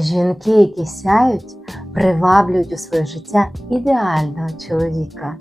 Жінки, які сяють, приваблюють у своє життя ідеального чоловіка.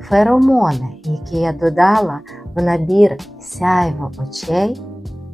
Феромони, які я додала в набір сяйво очей,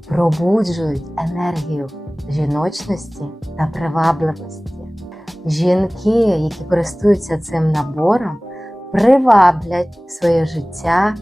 пробуджують енергію жіночності та привабливості. Жінки, які користуються цим набором, приваблять своє життя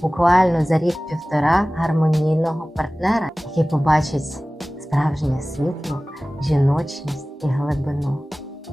буквально за рік-півтора гармонійного партнера, який побачить справжнє світло, жіночність і глибину.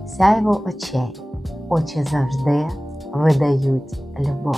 Сяйво очей. Очі завжди видають любов.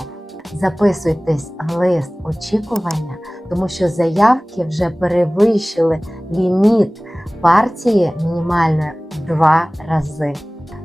Записуйтесь в лист очікування, тому що заявки вже перевищили ліміт партії мінімальної в два рази.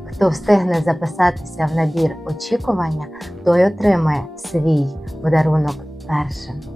Хто встигне записатися в набір очікування, той отримає свій подарунок першим.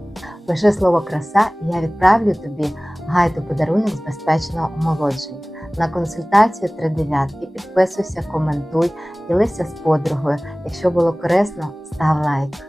Пиши слово краса, і я відправлю тобі гайду подарунок з безпечного омолодження. На консультацію 3 дев'ятки. Підписуйся, коментуй, ділися з подругою. Якщо було корисно, став лайк.